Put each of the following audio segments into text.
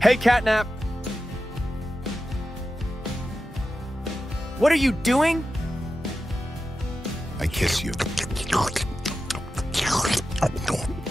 Hey, Catnap! What are you doing? I kiss you.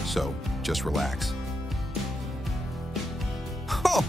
So, just relax. Oh!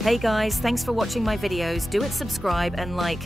Hey guys, thanks for watching my videos. Do it subscribe and like